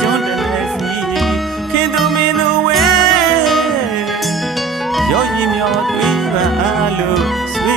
ကြွတလည်းစီခင်သူမင်းသူဝဲရောရင်မျောတွေ့ပါလို့ဆွေ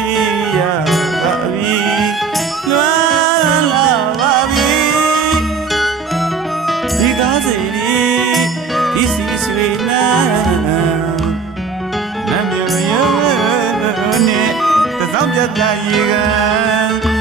ရပါပြီလွမ်းလာပါပြီဒီကားစီဒီဒီစီဆွေနာနမ်းမြေရောနဲ့တစောင်းပြတ်လာရေကန်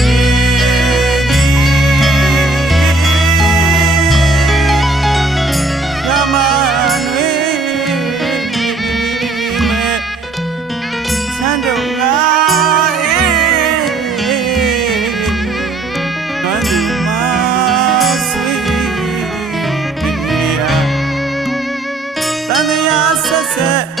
set.